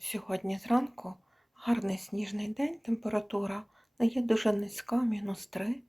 Сьогодні зранку гарний сніжний день, температура є дуже низька, мінус 3.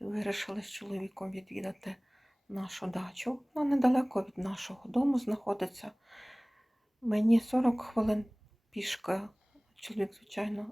Вирішили з чоловіком відвідати нашу дачу. Вона недалеко від нашого дому знаходиться. Мені 40 хвилин пішки. Чоловік, звичайно,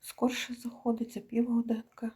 скорше заходить за півгодинки.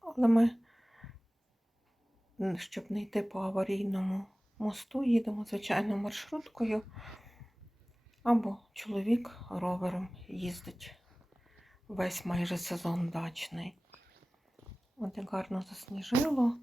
Але ми, щоб не йти по аварійному мосту, їдемо, звичайно, маршруткою. Або чоловік ровером їздить весь майже сезон дачний. От як гарно засніжило.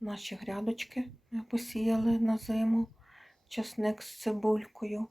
Наші грядочки ми посіяли на зиму. Часник з цибулькою.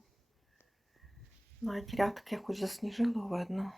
Навіть рядки хоч засніжило, видно.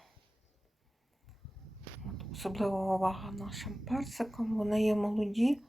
От особлива увага нашим персикам. Вони є молоді.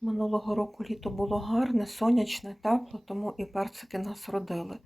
Минулого року літо було гарне, сонячне, тепло, тому і персики нас родили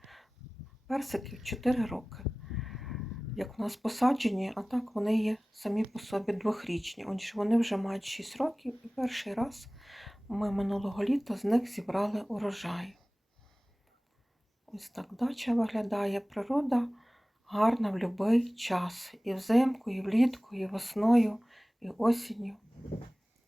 персиків 4 роки. Як у нас посаджені, а так вони є самі по собі двохрічні. Отже, вони вже мають 6 років і перший раз ми минулого літа з них зібрали урожай. Ось так дача виглядає. Природа гарна в будь-який час. І взимку, і влітку, і весною, і осінню.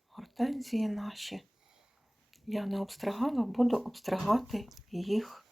Гортензії наші. Я не обстригала, буду обстригати їх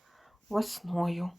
весною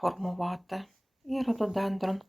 формувати. І рододендрон.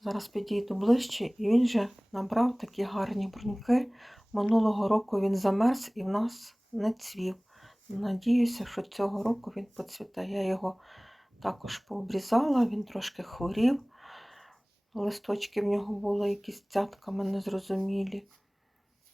Зараз підійду ближче, і він же набрав такі гарні бруньки. Минулого року він замерз і в нас не цвів. Надіюся, що цього року він поцвіте. Я його також пообрізала, він трошки хворів. Листочки в нього були якісь цятками незрозумілі.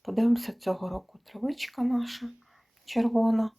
Подивимося цього року травичка наша червона.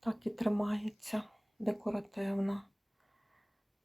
Так і тримається декоративна.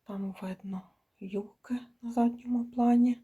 Там видно юбки на задньому плані.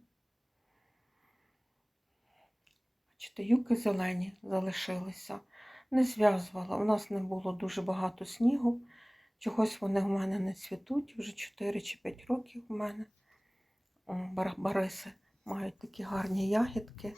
Бачите, юки зелені залишилися. Не зв'язувала. У нас не було дуже багато снігу. Чогось вони в мене не цвітуть. Вже 4 чи 5 років в мене. О, бар- Бариси мають такі гарні ягідки.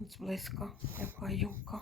Ось близько яка юбка.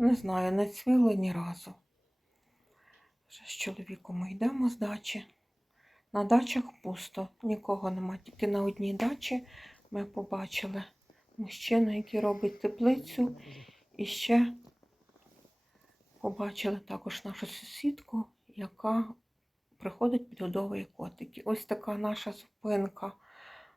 Не знаю, не цвіли ні разу. Вже з чоловіком ми йдемо з дачі. На дачах пусто, нікого нема. Тільки на одній дачі ми побачили мужчину, який робить теплицю. І ще побачили також нашу сусідку, яка приходить підгодовує котики. Ось така наша зупинка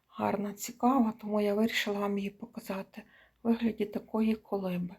гарна, цікава, тому я вирішила вам її показати в вигляді такої колиби.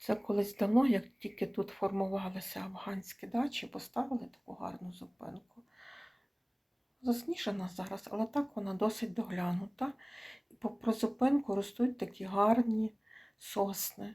Це колись давно, як тільки тут формувалися афганські дачі, поставили таку гарну зупинку. Засніжена зараз, але так вона досить доглянута. І попри зупинку ростуть такі гарні сосни.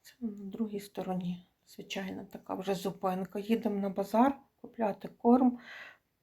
Це на другій стороні, звичайно, така вже зупинка. Їдемо на базар купляти корм,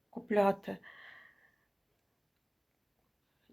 купляти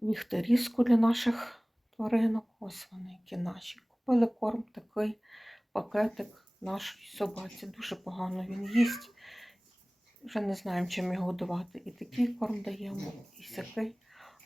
нігтерізку для наших тваринок. Ось вони, які наші. Купили корм, такий пакетик нашій собаці. Дуже погано він їсть. Вже не знаємо, чим його годувати. І такий корм даємо, і сякий.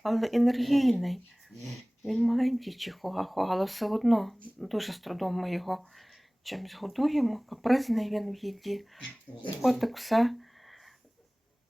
Але енергійний. Він маленький чихуахуа, але все одно дуже з трудом ми його чимось годуємо. Капризний він в їді. Котик все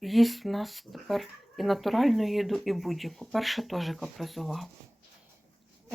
їсть в нас тепер і натуральну їду, і будь-яку. Перше теж капризував.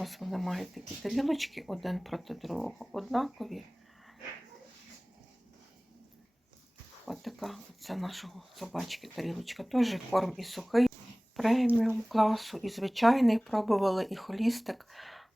Ось вони мають такі тарілочки один проти другого, однакові. Ось така це нашого собачки тарілочка. Теж корм і сухий, преміум класу, і звичайний пробували, і холістик.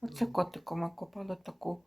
Оце котику ми купили таку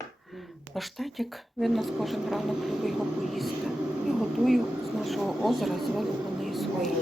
паштетик. Він нас кожен ранок любить його поїсти. І готую з нашого озера з виловленої свої.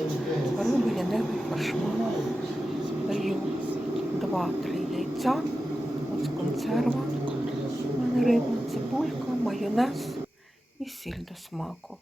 Беру лінивий фаршман. Даю 2-3 яйця. Консерва. Рибна цибулька, майонез і сіль до смаку.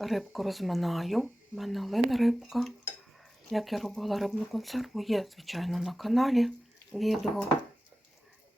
Рибку розминаю. У мене лин рибка. Як я робила рибну консерву, є, звичайно, на каналі відео.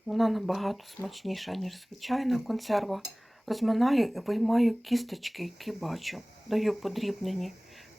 Вона набагато смачніша, ніж звичайна консерва. Розминаю і виймаю кісточки, які бачу. Даю подрібнені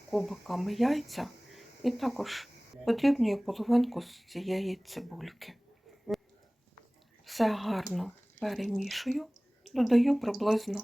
кубиками яйця і також подрібнюю половинку з цієї цибульки. Все гарно перемішую додаю приблизно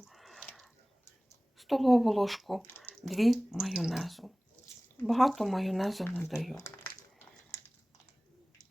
столову ложку, дві майонезу. Багато майонезу не даю.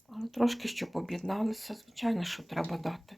Але трошки, щоб об'єдналися, звичайно, що треба дати.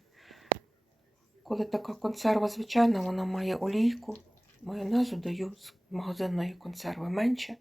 Коли така консерва звичайна, вона має олійку. Майонезу даю з магазинної консерви менше.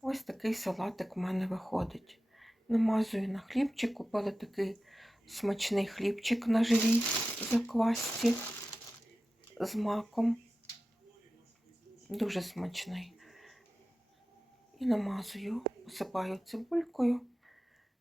Ось такий салатик в мене виходить. Намазую на хлібчик, купили такий смачний хлібчик на живій заквасті з маком. Дуже смачний. І намазую, посипаю цибулькою.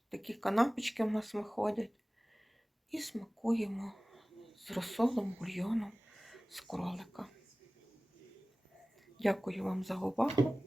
Такі канапочки в нас виходять. І смакуємо з розсолом, бульйоном з кролика. Дякую вам за увагу.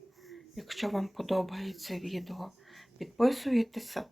Якщо вам подобається відео, підписуйтеся,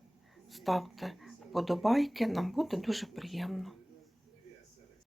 ставте вподобайки, нам буде дуже приємно.